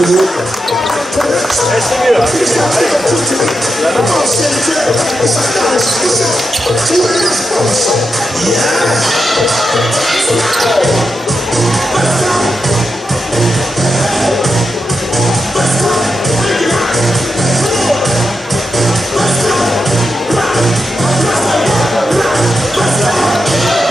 Yeah.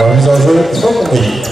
먼저는 손흥민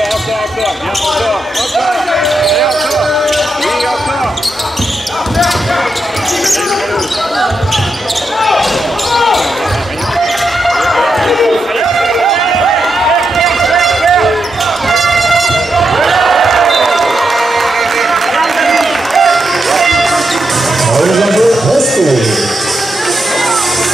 Yeah, yeah, yeah.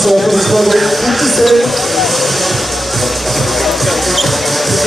Serve, this is Broadway 57.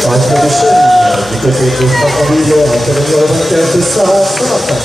Walter Duchenne, du côté de Franck-Henri, avec le numéro 24, 150.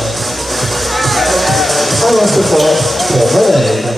À l'instant, pour Valère.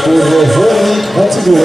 por Giovanni Antigua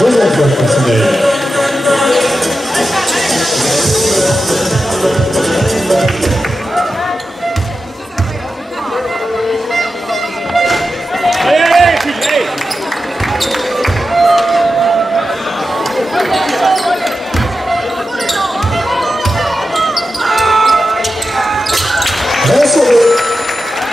dos Atléticos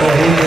Gracias.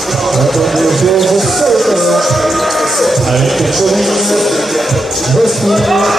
Thank you.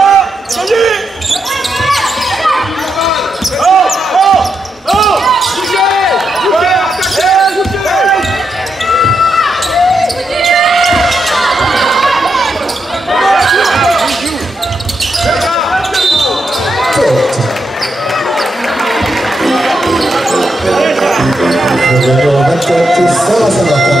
sus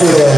Yeah.